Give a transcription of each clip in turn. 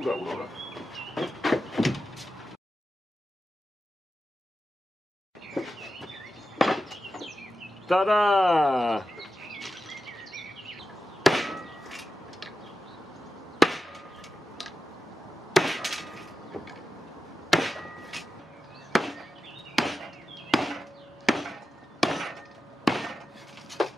Dobra, dobra. Tada!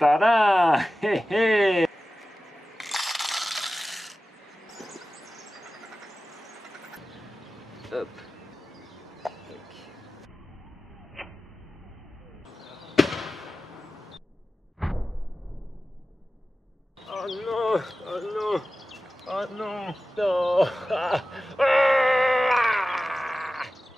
ったなへへ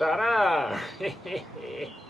따라.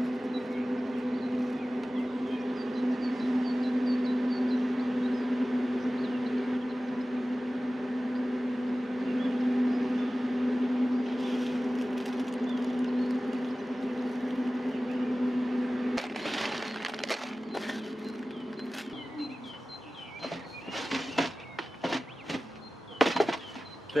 Et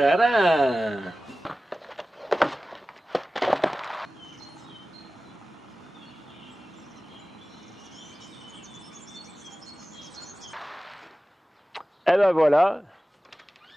ben voilà,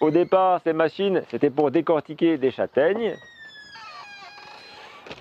au départ ces machines c'était pour décortiquer des châtaignes.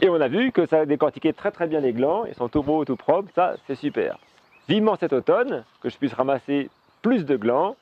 Et on a vu que ça décortiquait très très bien les glands, ils sont tout beaux, tout propres, ça c'est super. Vivement cet automne, que je puisse ramasser plus de glands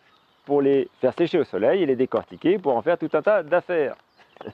pour les faire sécher au soleil et les décortiquer pour en faire tout un tas d'affaires.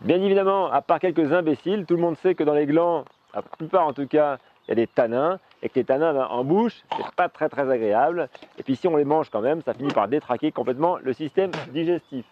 Bien évidemment, à part quelques imbéciles, tout le monde sait que dans les glands, la plupart en tout cas, il y a des tanins, et que les tanins ben, en bouche, c'est pas très très agréable. Et puis si on les mange quand même, ça finit par détraquer complètement le système digestif.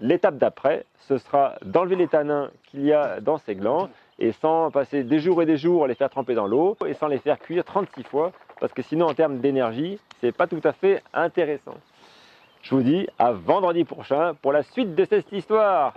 L'étape d'après, ce sera d'enlever les tanins qu'il y a dans ces glands, et sans passer des jours et des jours à les faire tremper dans l'eau, et sans les faire cuire 36 fois, parce que sinon en termes d'énergie, c'est pas tout à fait intéressant. Je vous dis à vendredi prochain pour la suite de cette histoire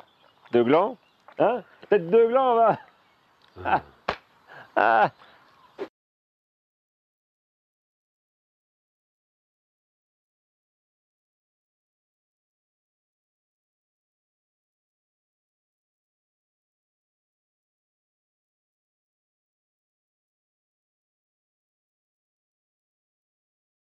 de glands. Hein? Peut-être de glands, va ah. ah.